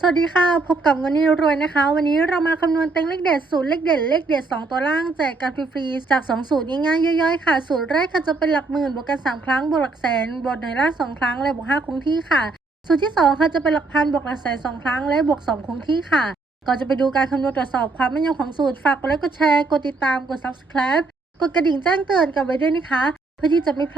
สวัสดีค่ะ พบกับเงินนี่รวยนะคะ วันนี้เรามาคำนวณเต็งเลขเด็ดสูตรเลขเด็ดเลขเด็ด2 ตัวล่างแจกกันฟรีๆจาก 2 สูตรง่ายๆย่อยๆค่ะ สูตรแรกค่ะจะเป็นหลักหมื่นบวกกัน 3 ครั้งบวกหลักแสนบวกหน่วยละ2ครั้งและบวก5คงที่ค่ะ สูตรที่ 2 ค่ะจะเป็นหลักพันบวกหลักแสน2ครั้งและบวก2คงที่ค่ะ ก่อนจะไปดูการคำนวณตรวจสอบความแม่นยำของสูตรฝากกดไลค์กดแชร์กดติดตามกด subscribe กดกระดิ่งแจ้งเตือนกันไว้ด้วยนะคะ เพื่อที่จะไม่พ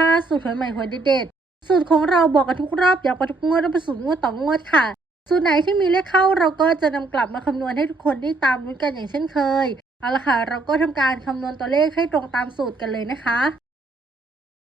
ลาดสูตรหวยใหม่หวยเด็ดๆสูตรของเราบอกกันทุกรอบอยากไปทุกงวดและเป็นสูตรงวดต่องวดค่ะ สูตรไหนที่มีเลขเข้าเราก็จะนำกลับมาคำนวณให้ทุกคนได้ตามลุ้นกันอย่างเช่นเคย เอาละค่ะ เราก็ทำการคำนวณตัวเลขให้ตรงตามสูตรกันเลยนะคะ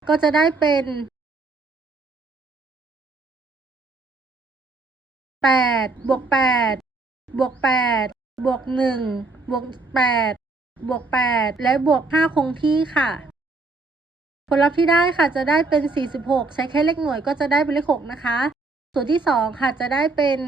ก็จะได้เป็นแปดบวกแปดบวกแปดบวกหนึ่งบวกแปดบวกแปดและบวกห้าคงที่ค่ะ ผลลัพธ์ที่ได้ค่ะจะได้เป็น 46 ใช้แค่เลขหน่วยก็จะได้เป็นเลข 6 นะคะ ส่วนที่ 2 ค่ะจะได้เป็น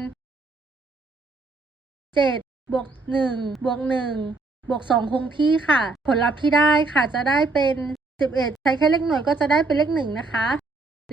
7บวก1บวก1บวก2คงที่ค่ะ ผลลัพธ์ที่ได้ค่ะจะได้เป็น 11 ใช้แค่เลขหน่วยก็จะได้เป็นเลข1นะคะ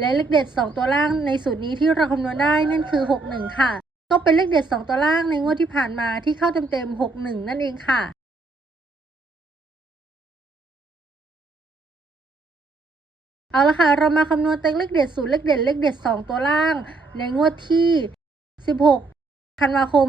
และเลขเด็ด 2 ตัวล่างในสูตรนี้ที่เราคำนวณได้นั่นคือ 61 ค่ะ ก็เป็นเลขเด็ด 2 ตัวล่างในงวดที่ผ่านมาที่เข้าเต็มๆ61 นั่นเองค่ะ เอาละค่ะ เรามาคำนวณเต็งเลขเด็ดสูตรเลขเด็ดเลขเด็ด 2 ตัวล่าง ในงวดที่ 16 ธันวาคม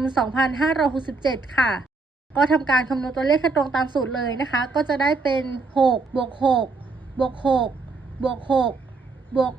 2567 ค่ะ ก็ทำการคำนวณตัวเลขให้ตรงตามสูตรเลยนะคะ ก็จะได้เป็น 6 บวก 6 บวก 6 บวก 6 บวก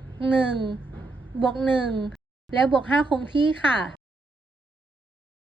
1 บวก 1 แล้วบวก 5 คงที่ค่ะ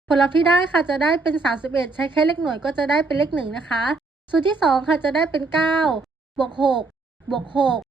ผลลัพธ์ที่ได้ค่ะจะได้เป็น 31 ใช้แค่เลขหน่วยก็จะได้เป็นเลข 1 นะคะ สูตรที่ 2 ค่ะจะได้เป็น 9 บวก 6 บวก 6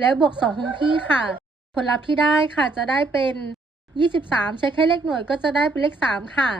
แล้วบวก 2 คงที่ค่ะ ผลลัพธ์ที่ได้ค่ะจะได้เป็น 23 ใช้แค่เลขหน่วยก็จะได้เป็นเลข 3 ค่ะ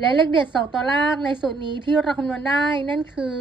และเลขเด็ด 2 ตัวล่างในสูตรนี้ที่เราคำนวณได้นั่นคือ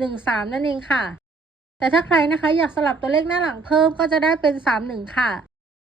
13 นั่นเองค่ะ แต่ถ้าใครนะคะอยากสลับตัวเลขหน้าหลังเพิ่มก็จะได้เป็น 31 ค่ะ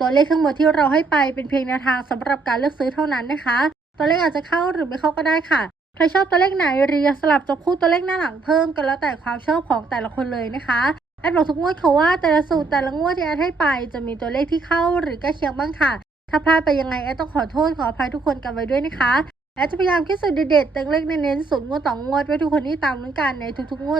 ตัวเลขทั้งหมดที่เราให้ไปเป็นเพียงแนวทางสำหรับการเลือกซื้อเท่านั้นนะคะ ตัวเลขอาจจะเข้าหรือไม่เข้าก็ได้ค่ะ ใครชอบตัวเลขไหนหรืออยสลับจับคู่ตัวเลขหน้าหลังเพิ่มกันแล้วแต่ความชอบของแต่ละคนเลยนะคะแอดบอกทุกงวดค่ะว่าแต่ละสูตรแต่ละงวดที่แอดให้ไป จะมีตัวเลขที่เข้าหรือใกล้เคียงบ้างค่ะ ถ้าพลาดไปยังไงแอดต้องขอโทษขออภัยทุกคนกันไว้ด้วยนะคะแอดจะพยายามคิดสูตรเด็ดๆแต่งเลขเน้นๆสูตรงวดต่องวดไว้ทุกคนที่ตามลุ้นกันในทุกๆงว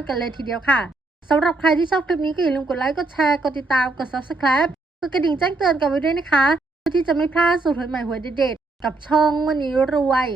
ดกันเลยทีเดียวค่ะสำหรับใครที่ชอบคลิปนี้ก็อย่าลืมกดไลค์กดแชร์กดติดตามกด subscribe กดกระดิ่งแจ้งเตือนกันไว้ด้วยนะคะเพื่อที่จะไม่พลาดสูตรหวยใหม่หวยเด็ดๆกับช่องวันนี้รวย